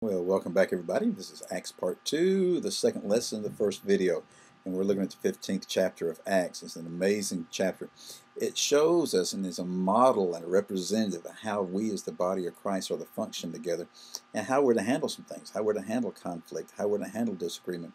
Well, welcome back everybody. This is Acts Part 2, the second lesson of the first video. And we're looking at the 15th chapter of Acts. It's an amazing chapter. It shows us and is a model and a representative of how we as the body of Christ are to function together and how we're to handle some things, how we're to handle conflict, how we're to handle disagreement.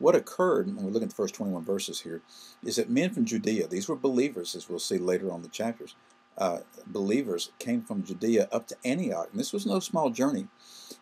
What occurred, and we're looking at the first 21 verses here, is that men from Judea, these were believers as we'll see later on the chapters, uh, believers came from Judea up to Antioch. And this was no small journey.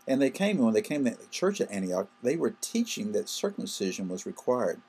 And they came, and when they came to the church at Antioch, they were teaching that circumcision was required.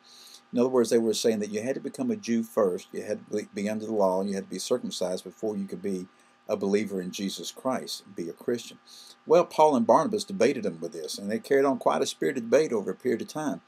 In other words, they were saying that you had to become a Jew first, you had to be under the law, and you had to be circumcised before you could be a believer in Jesus Christ, be a Christian. Well, Paul and Barnabas debated them with this, and they carried on quite a spirited debate over a period of time.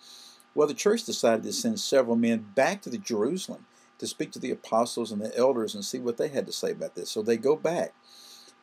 Well, the church decided to send several men back to the Jerusalem to speak to the apostles and the elders and see what they had to say about this. So they go back.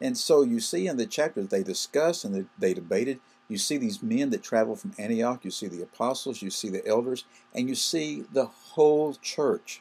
And so you see in the chapter that they discussed and they debated, you see these men that travel from Antioch, you see the apostles, you see the elders, and you see the whole church.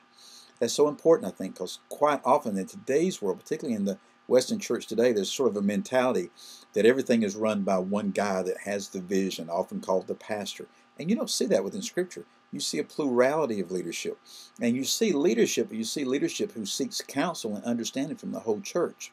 That's so important, I think, because quite often in today's world, particularly in the Western church today, there's sort of a mentality that everything is run by one guy that has the vision, often called the pastor. And you don't see that within Scripture you see a plurality of leadership. And you see leadership, you see leadership who seeks counsel and understanding from the whole church.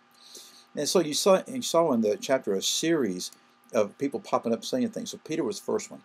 And so you saw, you saw in the chapter a series of people popping up saying things. So Peter was the first one.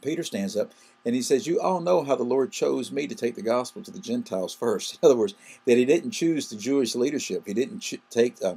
Peter stands up and he says, You all know how the Lord chose me to take the gospel to the Gentiles first. In other words, that he didn't choose the Jewish leadership. He didn't take uh,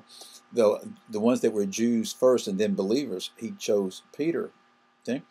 the, the ones that were Jews first and then believers. He chose Peter. Okay?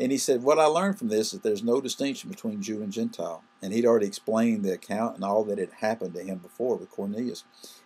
And he said, What I learned from this is there's no distinction between Jew and Gentile. And he'd already explained the account and all that had happened to him before with Cornelius.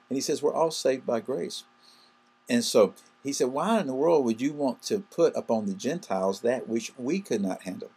And he says, We're all saved by grace. And so he said, Why in the world would you want to put upon the Gentiles that which we could not handle?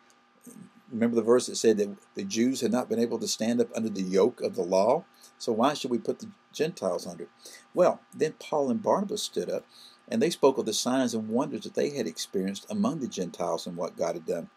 Remember the verse that said that the Jews had not been able to stand up under the yoke of the law? So why should we put the Gentiles under? Well, then Paul and Barnabas stood up and they spoke of the signs and wonders that they had experienced among the Gentiles and what God had done.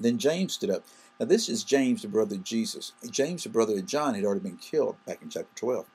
Then James stood up. Now, this is James, the brother of Jesus. James, the brother of John, had already been killed back in chapter 12.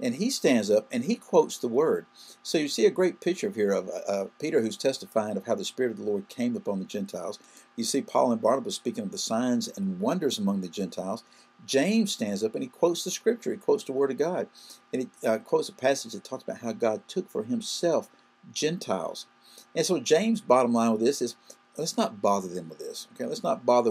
And he stands up and he quotes the word. So you see a great picture here of uh, Peter who's testifying of how the Spirit of the Lord came upon the Gentiles. You see Paul and Barnabas speaking of the signs and wonders among the Gentiles. James stands up and he quotes the scripture, he quotes the word of God. And he uh, quotes a passage that talks about how God took for himself Gentiles. And so James' bottom line with this is let's not bother them with this. Okay, let's not bother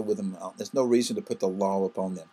with them. There's no reason to put the law upon them.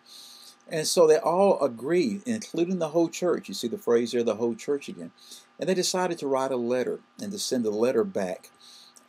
And so they all agreed, including the whole church. You see the phrase there, the whole church again. And they decided to write a letter and to send a letter back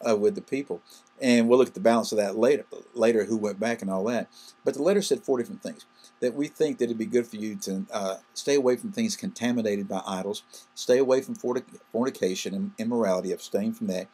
uh, with the people. And we'll look at the balance of that later, later, who went back and all that. But the letter said four different things. That we think that it'd be good for you to uh, stay away from things contaminated by idols, stay away from fornication and immorality, abstain from that,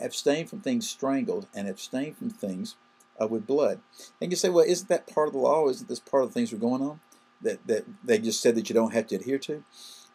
abstain from things strangled, and abstain from things uh, with blood. And you say, well, isn't that part of the law? Isn't this part of the things that are going on that, that they just said that you don't have to adhere to?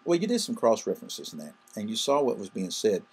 Well, you did some cross references in that, and you saw what was being said.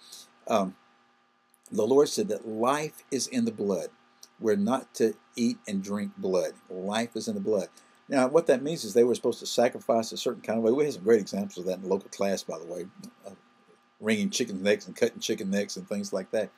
Um, the Lord said that life is in the blood. We're not to eat and drink blood. Life is in the blood. Now, what that means is they were supposed to sacrifice a certain kind of way. We have some great examples of that in local class, by the way, uh, wringing chicken necks and cutting chicken necks and things like that.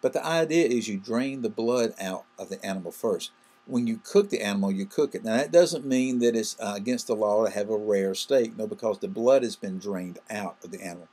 But the idea is you drain the blood out of the animal first. When you cook the animal, you cook it. Now, that doesn't mean that it's uh, against the law to have a rare steak. No, because the blood has been drained out of the animal.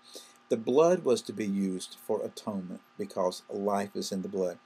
The blood was to be used for atonement because life is in the blood.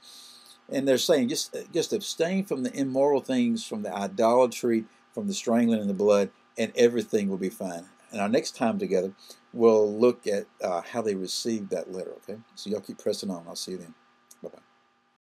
And they're saying just, just abstain from the immoral things, from the idolatry, from the strangling in the blood, and everything will be fine. And our next time together, we'll look at uh, how they received that letter, okay? So y'all keep pressing on. I'll see you then.